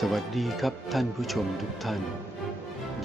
สวัสดีครับท่านผู้ชมทุกท่าน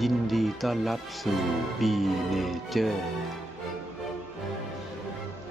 ยินดีต้อนรับสู่ B Nature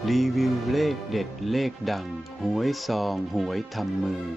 รีวิวเลขเด็ดเลขดัง หวยซองหวยทำมือ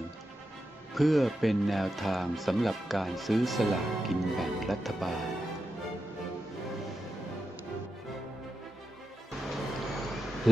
เพื่อเป็นแนวทางสำหรับการซื้อสลากกินแบ่งรัฐบาล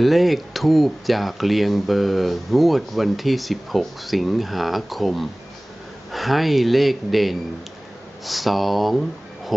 เลขทูบจากเลียงเบอร์ งวดวันที่ 16 สิงหาคม ให้เลขเด่น 2 6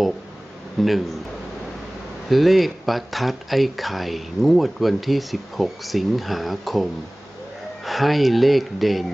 1 เลขประทัดไอ้ไข่ งวดวันที่ 16 สิงหาคม ให้เลขเด่น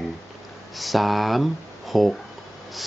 3 6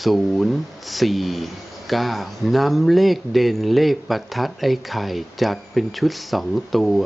0 4 9นำเลขเด่นเลขประทัดไอ้ไข่จัดเป็นชุดสองตัว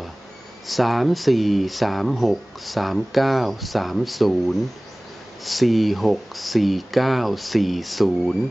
สามสี่สามหก สี่หกสี่เก้าสี่ศูนย์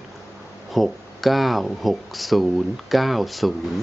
หกเก้าหกศูนย์เก้าศูนย์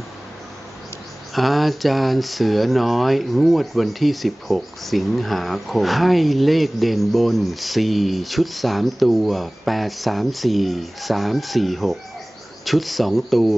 อาจารย์เสือน้อยงวดวันที่ 16 สิงหาคม ให้เลขเด่นบน 4 ชุด 3 ตัว 8 3 4 3 4 6 ชุด 2 ตัว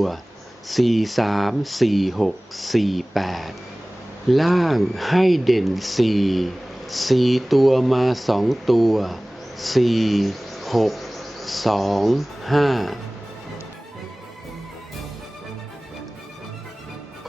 4 3 4 6 4 8 ล่างให้เด่นสี่สี่ตัวมาสองตัว สี่หกสองห้า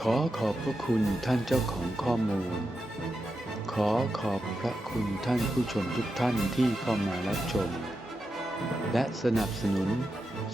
ขอขอบพระคุณท่านเจ้าของข้อมูล ขอขอบพระคุณท่านผู้ชมทุกท่านที่เข้ามารับชม และสนับสนุน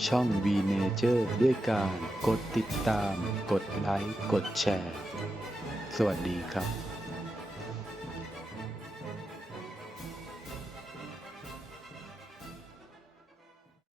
ช่อง V Nature ด้วยการกดติดตาม กดไลค์ กดแชร์ สวัสดีครับ